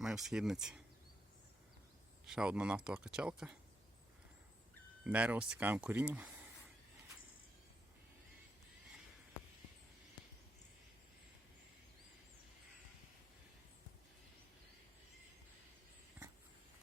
В східниці. Ще одна нафтова качалка. Дерево з цікавим корінням.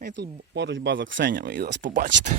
І тут поруч база Ксеня, ви її зараз побачите.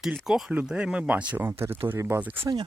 Кількох людей ми бачили на території бази Ксеня.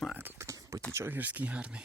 А, тут такий потічок гірський гарний.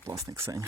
О, класний Ксеня.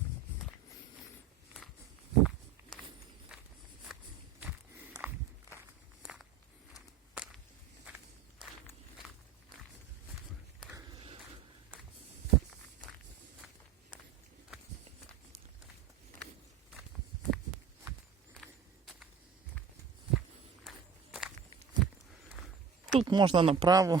Тут можна направо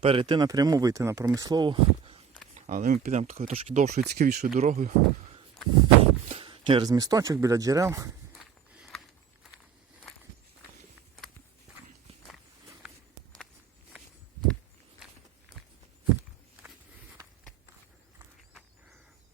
перейти напряму, вийти на промислову. Але ми підемо такою трошки довшою цікавішою дорогою. Через місточок біля джерел.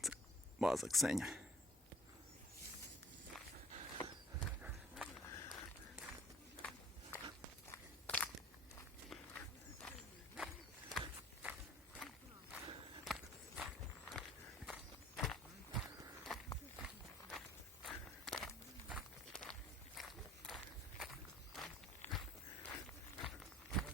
Це база Ксеня.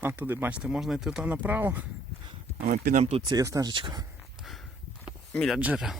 А туди, бачите, можна йти то направо. А ми підемо тут цією стежечкою. Біля джерел.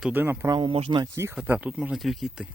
Туди направо можна їхати, а тут можна тільки йти.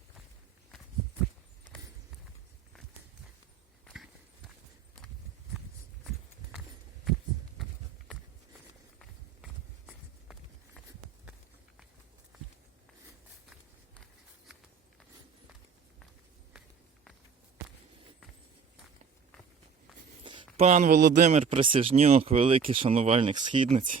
Пан Володимир Присяжнюк, великий шанувальник східниці.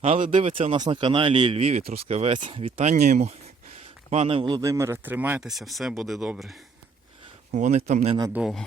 Але дивиться у нас на каналі Львів і Трускавець. Вітання йому. Пане Володимире, тримайтеся, все буде добре. Вони там ненадовго.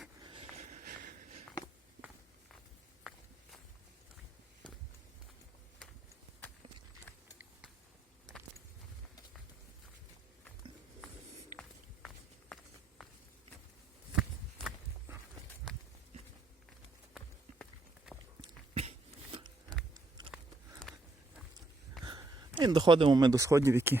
І доходимо ми до сходів, які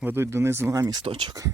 ведуть донизу на місточок.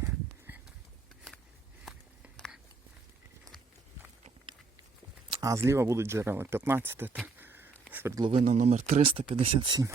А зліва будуть джерела 15 та свердловина номер 357.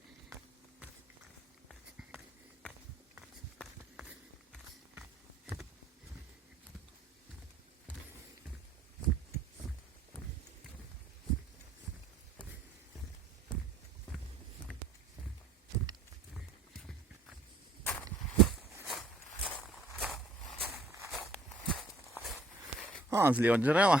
А, зліва джерела.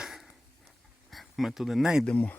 Ми туди не йдемо.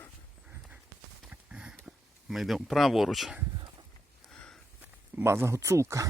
Ми йдемо праворуч. База гуцулка.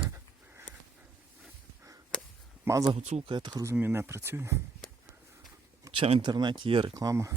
База гуцулка, я так розумію, не працює. Ще в інтернеті є реклама.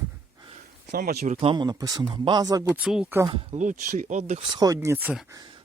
Сам бачив рекламу написано База гуцулка, лучший отдих в Сходнице.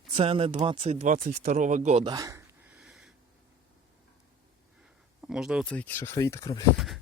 Ціни 2022 года. Можливо, це якісь шахраї так роблять.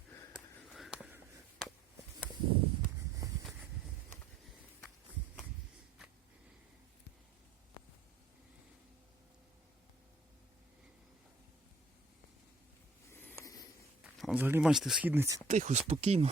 Взагалі, бачите, східниці тихо, спокійно.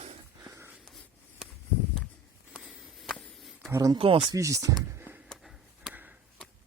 Ранкова свіжість.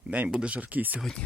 День буде жаркий сьогодні.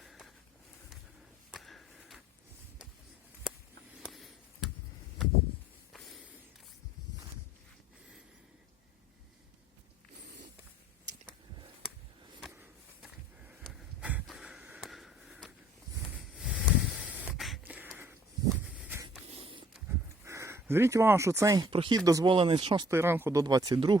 Зверніть увагу, що цей прохід дозволений з 6 ранку до 22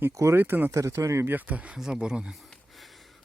і курити на території об'єкта заборонено.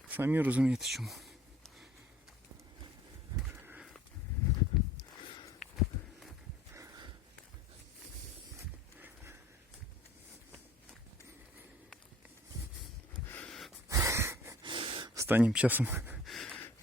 Самі розумієте чому. Останнім часом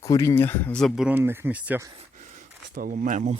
куріння в заборонених місцях стало мемом.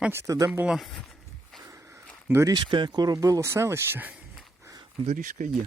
Бачите, де була доріжка, яку робило селище, доріжка є.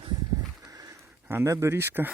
А де доріжка,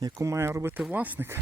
яку має робити власник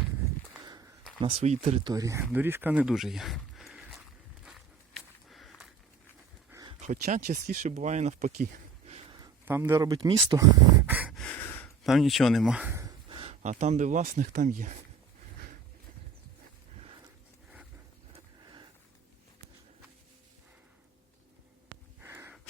на своїй території, доріжка не дуже є. Хоча частіше буває навпаки. Там, де робить місто, там нічого нема. А там, де власник, там є.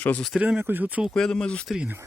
Що, зустрінемо якусь гуцулку? Я думаю, зустрінемо.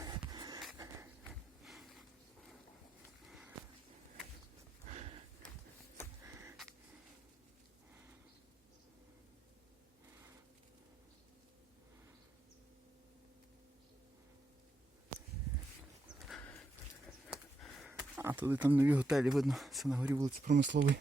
А, туди там нові готелі видно. Це на горі вулиці промисловий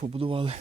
побудували.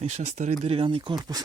І ще старий дерев'яний корпус.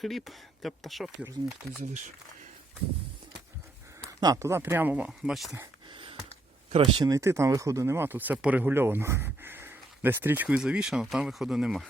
Хліб для пташок, я розумію, хтось залишив. А, туди прямо, бачите, краще не йти, там виходу нема, тут все порегульовано. Де стрічкою завішано, там виходу нема.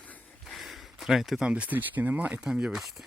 Треба йти там, де стрічки нема, і там є вихід.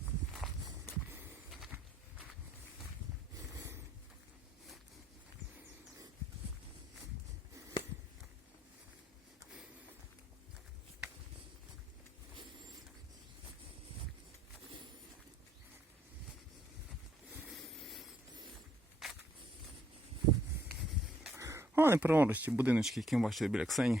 А не праворуч будиночки, які ми бачили біля Ксені.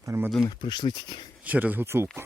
Тепер ми до них прийшли тільки через гуцулку.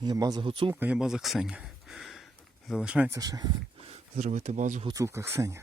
Є база гуцулка, є база Ксеня. Залишається ще зробити базу гуцулка Ксеня.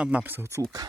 Одна псигуцулка.